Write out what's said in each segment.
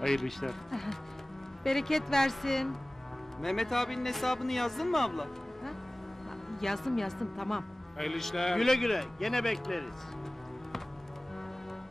Hayırlı işler. Bereket versin. Mehmet abinin hesabını yazdın mı abla? Ha, Yazdım yazdım tamam. Hayırlı işler. Güle güle. Gene bekleriz.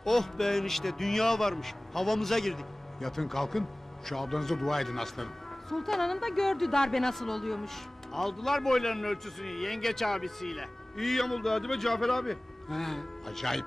Oh be enişte dünya varmış. Havamıza girdik. Yatın kalkın, şu ablanıza dua edin aslanım. Sultan Hanım da gördü darbe nasıl oluyormuş. Aldılar boylarının ölçüsünü yengeç abisiyle. İyi yamuldu hadi be Cafer abi. He, acayip.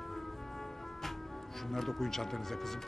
Şunları da koyun çantanıza kızım.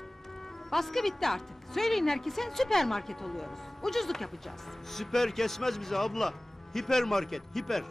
Baskı bitti artık. Söyleyin herkese süpermarket oluyoruz. Ucuzluk yapacağız. Süper kesmez bizi abla. Hipermarket, hiper.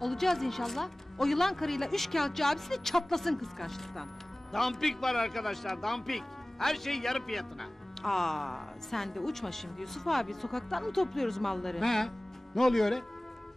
Olacağız inşallah. O yılan karıyla üç kağıtçı abisi de çatlasın kıskançlıktan. Dampik var arkadaşlar, dampik. Her şey yarı fiyatına. Aa, sen de uçma şimdi Yusuf abi. Sokaktan mı topluyoruz malları? He, ne oluyor öyle?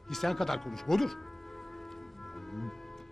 İsteyen kadar konuş. Hmm,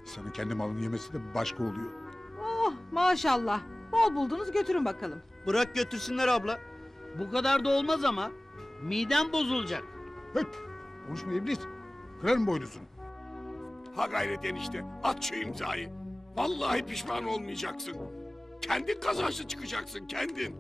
İnsanın kendi malını yemesi de başka oluyor. Oh maşallah. Bol buldunuz götürün bakalım. Bırak götürsünler abla. Bu kadar da olmaz ama. Midem bozulacak. Höt, konuşma iblis. Kırarım boynuzunu. Ha gayret enişte at şu imzayı. Vallahi pişman olmayacaksın. Kendin kazançlı çıkacaksın kendin.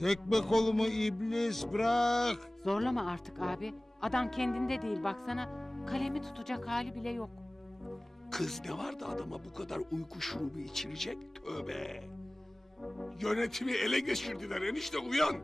Tekme kolumu iblis bırak. Zorlama artık abi. Adam kendinde değil baksana. Kalemi tutacak hali bile yok. Kız ne vardı adama bu kadar uyku şurubu içirecek? Tövbe. Yönetimi ele geçirdiler enişte uyan.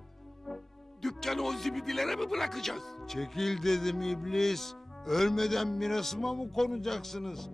Dükkanı o zibidilere mi bırakacağız? Çekil dedim iblis. Ölmeden mirasıma mı konacaksınız?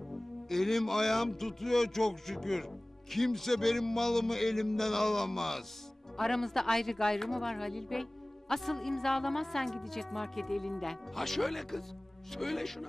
Elim ayağım tutuyor çok şükür. Kimse benim malımı elimden alamaz. Aramızda ayrı gayrı mı var Halil Bey? Asıl imzalamazsan gidecek market elinden. Ha şöyle kız. Söyle şuna.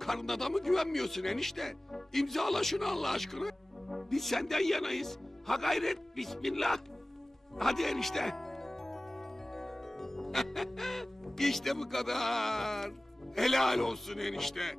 Karına da mı güvenmiyorsun enişte? İmzala şunu Allah aşkına. Biz senden yanayız. Ha gayret bismillah. Hadi enişte. işte bu kadar. Helal olsun enişte.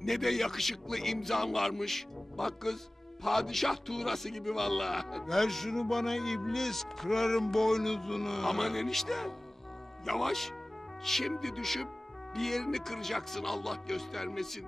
Ne de yakışıklı imzan varmış. Bak kız padişah tuğrası gibi vallahi. Ver şunu bana iblis kırarım boynuzunu. Aman enişte. Yavaş. Şimdi düşüp bir yerini kıracaksın Allah göstermesin.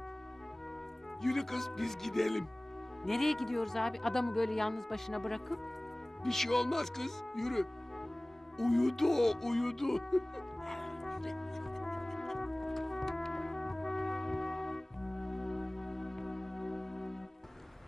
Yürü kız biz gidelim. Nereye gidiyoruz abi? Adamı böyle yalnız başına bırakıp? Bir şey olmaz kız. Yürü. Uyudu o uyudu.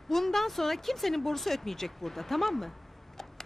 Bundan sonra kimsenin borusu ötmeyecek burada tamam mı?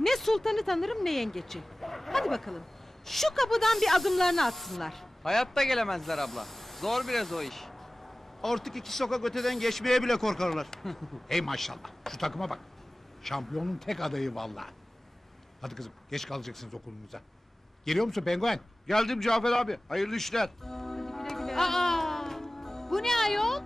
Ne sultanı tanırım ne yengeci. Hadi bakalım. Şu kapıdan bir adımlarını atsınlar. Hayatta gelemezler abla. Zor biraz o iş. Artık iki sokak öteden geçmeye bile korkarlar. Hey maşallah, şu takıma bak. Şampiyonun tek adayı vallahi. Hadi kızım, geç kalacaksınız okulunuza. Geliyor musun penguen? Geldim Cafer abi. Hayırlı işler. Güle güle. Aa! Bu ne ayol?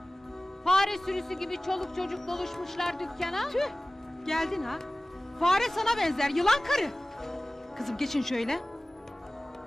Fare sürüsü gibi çoluk çocuk doluşmuşlar dükkana. Tüh, geldin ha. Fare sana benzer yılan karı. Kızım geçin şöyle.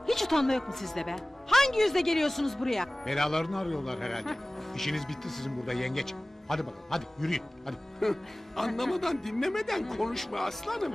Hiç utanma yok mu sizde be? Hangi yüzle geliyorsunuz buraya? Belalarını arıyorlar herhalde. İşiniz bitti sizin burada yengeç. Hadi bakalım, hadi yürüyün, hadi. Anlamadan dinlemeden konuşma aslanım.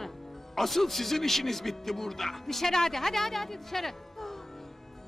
Asıl sizin işiniz bitti burada. Dışarı hadi hadi hadi hadi dışarı.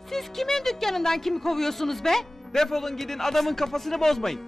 Siz kimin dükkanından kimi kovuyorsunuz be? Defolun gidin adamın kafasını bozmayın.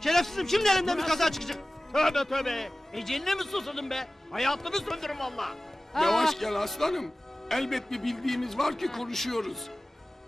Şerefsizim şimdi elimden bir kaza çıkacak. Tövbe tövbe. Eceline mi susadın be? Hayatını söndürürüm valla. Yavaş gel aslanım. Elbet bir bildiğimiz var ki konuşuyoruz.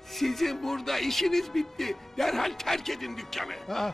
Sizin burada işiniz bitti. Derhal terk edin dükkanı. Aa,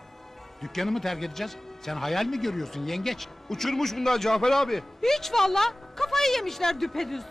dükkanımı terk edeceğiz. Sen hayal mi görüyorsun yengeç? Uçurmuş bunlar Cafer abi. Hiç valla. Kafayı yemişler düpedüz.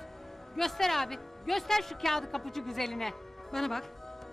Göster abi. Göster şu kağıdı kapıcı güzeline. Bana bak.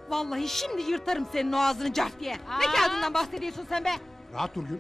Vallahi şimdi yırtarım senin o ağzını cart diye. Ne Aa! kağıdından bahsediyorsun sen be? Rahat dur Gül.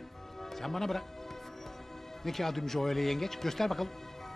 Sen bana bırak. Ne kağıdıymış o öyle yengeç? Göster bakalım.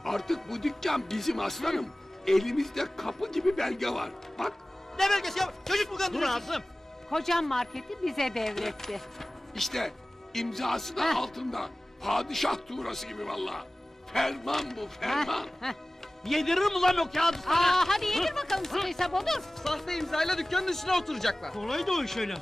Artık bu dükkan bizim aslanım. Elimizde kapı gibi belge var. Bak Ne belgesi ya? Çocuk mu kandırıyorsun? Dur Asım. Kocam marketi bize devretti. işte imzası da Heh. altında. Padişah tuğrası gibi vallahi. Ferman bu ferman. Yediririm ulan o kağıdı sana. Aa hadi yedir bakalım sıkıysa bodur. Sahte imzayla dükkanın üstüne oturacaklar. Kolay da o iş öyle.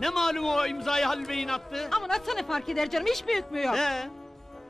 Ne malum o imzayı Halil Bey'in attı? Aman atsa ne fark eder canım hiç büyütmüyor. He.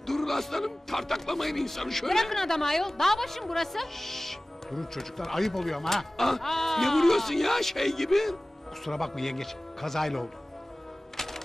Durun aslanım tartaklamayın insanı şöyle. Bırakın adamı ayol. Dağ başım burası. Durun çocuklar ayıp oluyor ama ha. Ah, Aa. ne vuruyorsun ya şey gibi? Kusura bakma yengeç. Kazayla oldu.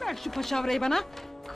Ver şu paşavrayı bana.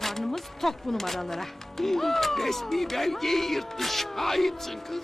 Karnımız tok bu numaralara. Resmi belgeyi yırttı şahitsin kız.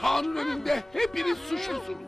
Kanun önünde hepiniz suçlusunuz.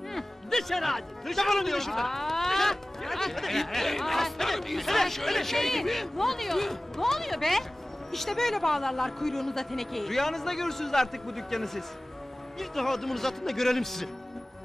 Dışarı hadi. Dışarı. Aa, Gitmeyin aslanım insan şöyle şey gibi. ne oluyor? Ne oluyor be? İşte böyle bağlarlar kuyruğunuza tenekeyi. Rüyanızda görürsünüz artık bu dükkanı siz. Bir daha adımınızı atın da görelim sizi.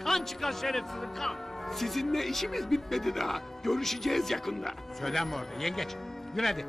Kan çıkar şerefsizin kan. Sizinle işimiz bitmedi daha. Görüşeceğiz yakında. Söylenme orada yengeç. Yürü hadi.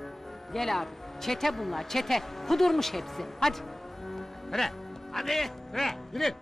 Gel abi. Çete bunlar çete. Kudurmuş hepsi. Hadi. Yürü. Hadi. Yürü. Yürü.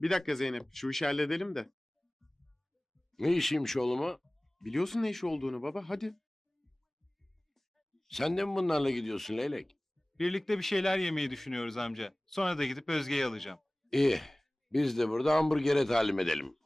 Bir dakika Zeynep, şu işi halledelim de. Ne işiymiş oğlum o? Biliyorsun ne iş olduğunu baba, hadi. Sen de mi bunlarla gidiyorsun Leylek? Birlikte bir şeyler yemeyi düşünüyoruz amca. Sonra da gidip Özge'yi alacağım. İyi. Biz de burada hamburgere talim edelim.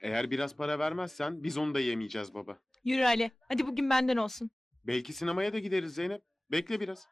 Eğer biraz para vermezsen biz onu da yemeyeceğiz baba. Yürü Ali. Hadi bugün benden olsun. Belki sinemaya da gideriz Zeynep. Bekle biraz.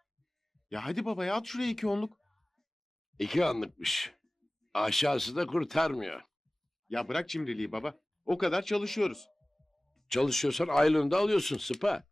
Ya hadi baba ya at şuraya iki onluk. İki anlıkmış. Aşağısı da kurtarmıyor. Ya bırak cimriliği baba. O kadar çalışıyoruz. Çalışıyorsan aylığını da alıyorsun sıpa.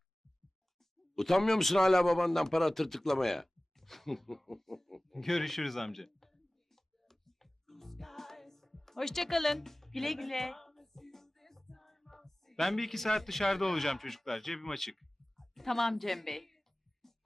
Utanmıyor musun hala babandan para tırtıklamaya? Görüşürüz amca. Hoşçakalın. Güle güle. Ben bir iki saat dışarıda olacağım çocuklar. Cebim açık. Tamam Cem Bey.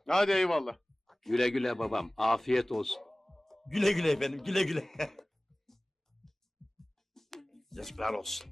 Hadi eyvallah. Güle güle babam. Afiyet olsun. Güle güle efendim güle güle. Yazıklar olsun.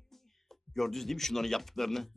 Gördünüz değil mi şunların yaptıklarını?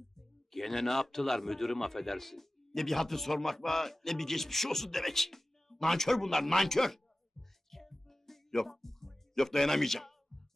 Gene ne yaptılar müdürüm affedersin. Ne bir hatır sormak var ne bir geçmiş olsun demek. Nankör bunlar nankör. Yok. Yok dayanamayacağım.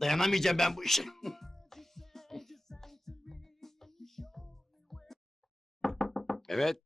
Dayanamayacağım ben bu işe. Evet.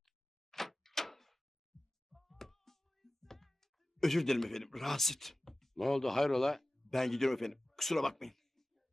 Özür dilerim efendim rahatsız ettim. Ne oldu hayrola? Ben gidiyorum efendim. Kusura bakmayın.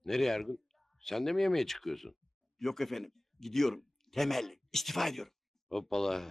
Nereye Ergun? Sen de mi yemeğe çıkıyorsun? Yok efendim. Gidiyorum. Temelli. istifa ediyorum. Hoppala.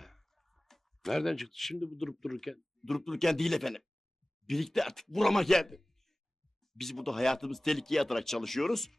Nereden çıktı şimdi bu durup dururken? Durup dururken değil efendim. Birlikte artık burama geldi. Biz burada hayatımızı tehlikeye atarak çalışıyoruz.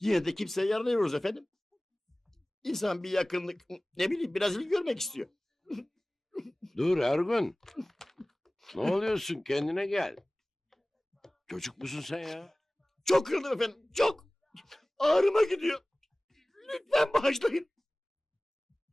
Yine de kimseye yaranıyoruz efendim. İnsan bir yakınlık, ne bileyim biraz ilgi görmek istiyor. Dur Ergun. ne oluyorsun kendine gel. Çocuk musun sen ya? Çok kırıldım efendim, çok. Ağrıma gidiyor. Lütfen bağışlayın.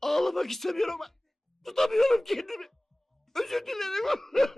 Ağlamak istemiyorum ama tutamıyorum kendimi. Özür dilerim.